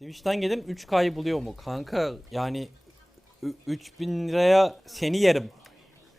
Twitch'ten geldim 3K'yı buluyor mu? Kanka yani ü- 3000 liraya seni yerim.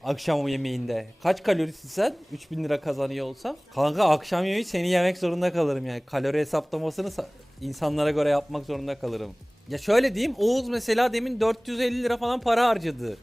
Akşam yemeğinde. Kaç kalorisin sen? 3000 lira kazanıyor olsam. Kanka akşam yemeği seni yemek zorunda kalırım yani. Kalori hesaplamasını sa- insanlara göre yapmak zorunda kalırım. Ya şöyle diyeyim Oğuz mesela demin 450 lira falan para harcadı.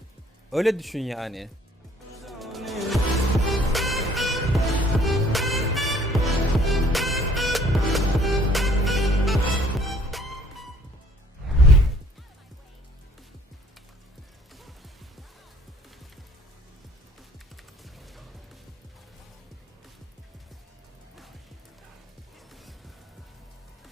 Öyle düşün yani.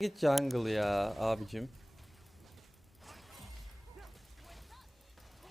Git jungle ya abicim.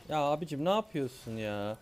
Ya abicim ne yapıyorsun ya?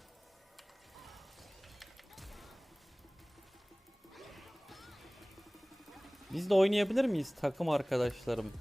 Biz de oynayabilir miyiz takım arkadaşlarım?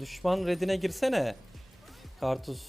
Düşman redine girsene. Kartus.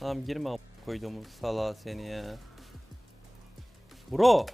Tamam girme koyduğumun salağı seni ya. Bro.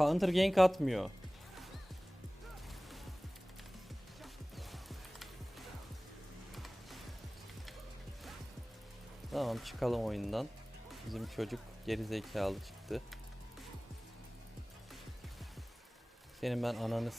Counter gank atmıyor. Tamam çıkalım oyundan. Bizim çocuk geri zekalı çıktı. Senin ben ananı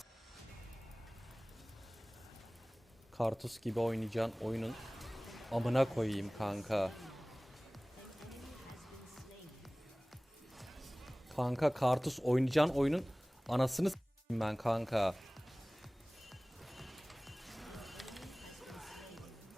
Kartus gibi oynayacağın oyunun amına koyayım kanka. Kanka Kartus oynayacağın oyunun anasını ben kanka.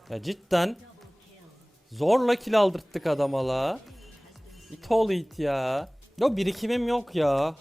Ya cidden zorla kill aldırttık adama la. İt oğlu it ya. Yo birikimim yok ya.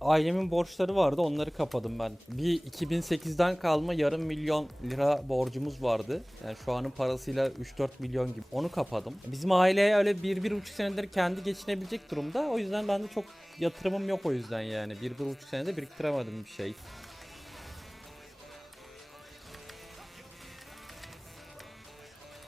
Ailemin borçları vardı onları kapadım ben. Bir 2008'den kalma yarım milyon lira borcumuz vardı. Yani şu anın parasıyla 3-4 milyon gibi. Onu kapadım. Bizim aileye öyle 1-1,5 senedir kendi geçinebilecek durumda. O yüzden bende çok yatırımım yok o yüzden yani. 1-1,5 senede biriktiremedim bir şey.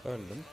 Öldüm.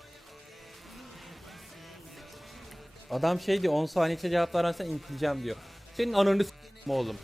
Adam şey diyor 10 saniye içinde cevap vermezsen intileceğim diyor. Senin ananı oğlum.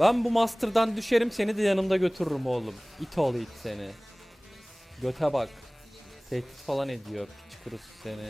Ben bu master'dan düşerim seni de yanımda götürürüm oğlum. İt oğlu it seni. Göte bak. Tehdit falan ediyor piç kurusu seni.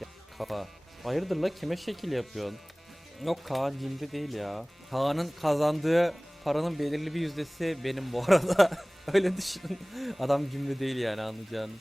Ya kafa. Hayırdır la kime şekil yapıyorsun? Yok Kaan cimri değil ya. Kaan'ın kazandığı paranın belirli bir yüzdesi benim bu arada. Öyle düşünün. Adam cimri değil yani anlayacağınız.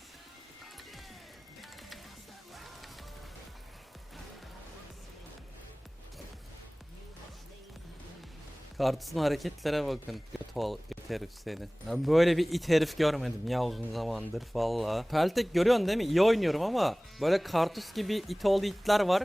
Kartus'un hareketlere bakın. Göt, ol, göt herif seni. Ben böyle bir it herif görmedim ya uzun zamandır valla. Peltek görüyorsun değil mi? İyi oynuyorum ama böyle Kartus gibi it oğlu itler var.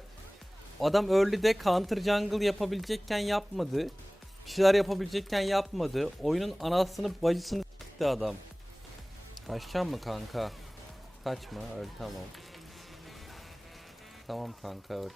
Adam early'de counter jungle yapabilecekken yapmadı. Bir yapabilecekken yapmadı. Oyunun anasını bacısını s**ti adam. Kaçacağım mı kanka? Kaçma öl tamam. Tamam kanka öl.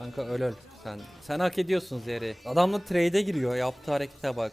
Kanka öl öl sen. Sen hak ediyorsun Zeri. Adamla trade'e giriyor. Yaptığı harekete bak.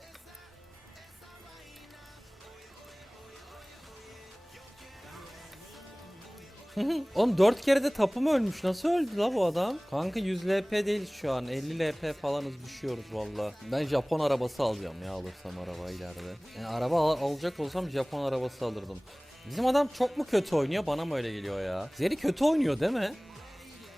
Oğlum 4 kere de tapu mu ölmüş? Nasıl öldü la bu adam? Kanka 100 LP değil şu an. 50 LP falanız düşüyoruz valla. Ben Japon arabası alacağım ya alırsam araba ileride. Yani araba al- alacak olsam Japon arabası alırdım. Bizim adam çok mu kötü oynuyor? Bana mı öyle geliyor ya? Zeri kötü oynuyor değil mi?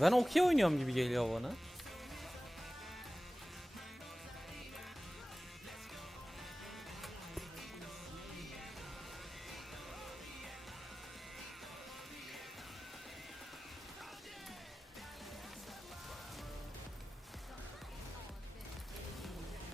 Ben okey oynuyorum gibi geliyor bana.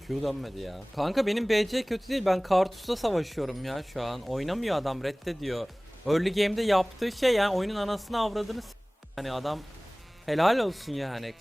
Q dönmedi ya. Kanka benim BC kötü değil. Ben Kartus'la savaşıyorum ya şu an. Oynamıyor adam reddediyor. Early game'de yaptığı şey yani oyunun anasını avradını Hani adam helal olsun yani.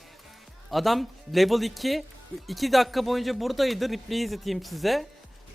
Adam level 2 2 dakika boyunca buradaydı. Replay izleteyim size.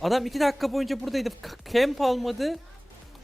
Adam 2 dakika boyunca buradaydı. Camp almadı.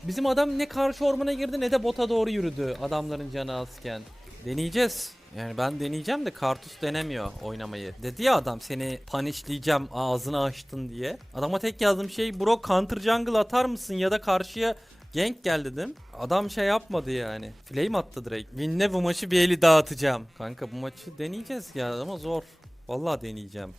Bizim adam ne karşı ormana girdi ne de bota doğru yürüdü. Adamların canı azken. Deneyeceğiz. Yani ben deneyeceğim de Kartus denemiyor oynamayı. Dedi ya adam seni punishleyeceğim ağzını açtın diye. Adama tek yazdığım şey bro counter jungle atar mısın ya da karşıya Gank gel dedim. Adam şey yapmadı yani. Flame attı direkt. Win'le bu maçı bir eli dağıtacağım. Kanka bu maçı deneyeceğiz ya ama zor. Vallahi deneyeceğim.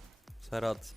Serhat.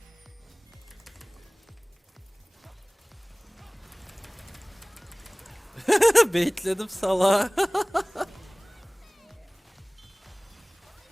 Baitledim sala.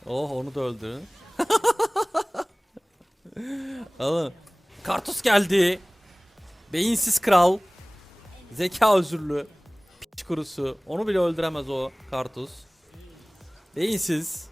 oh onu da öldürün. Oğlum. Kartus geldi. Beyinsiz kral. Zeka özürlü. Piç kurusu. Onu bile öldüremez o Kartus. Beyinsiz.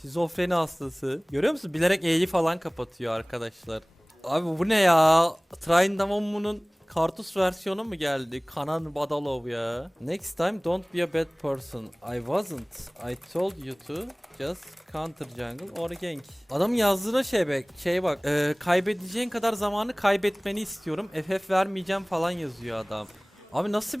Şizofreni hastası. Görüyor musun? Bilerek E'yi falan kapatıyor arkadaşlar. Abi bu ne ya? Trindamammu'nun Kartus versiyonu mu geldi? Kanan Badalov ya. Next time don't be a bad person. I wasn't. I told you to just counter jungle or gank. Adam yazdığına şey bak, şey bak. e, kaybedeceğin kadar zamanı kaybetmeni istiyorum. FF vermeyeceğim falan yazıyor adam. Abi nasıl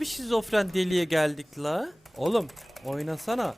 bir şizofren deliye geldik la? Oğlum oynasana.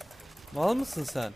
Mal mısın sen?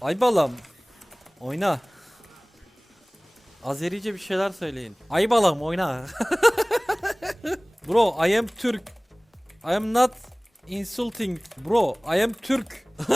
Ay balam. Oyna. Azerice bir şeyler söyleyin. Ay balam oyna. Bro, I am Türk. I am not insulting. Bro, I am Türk.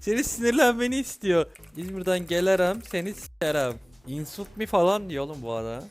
seni sinirlenmeni istiyor. İzmir'den gelirim, seni s**erim. Insult me falan diyor oğlum bu adam.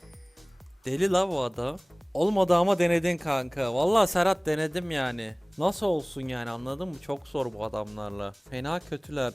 Deli la bu adam. Olmadı ama denedin kanka. Vallahi Serhat denedim yani. Nasıl olsun yani anladın mı? Çok zor bu adamlarla. Fena kötüler.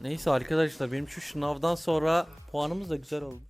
Neyse arkadaşlar benim şu sınavdan sonra puanımız da güzel oldu.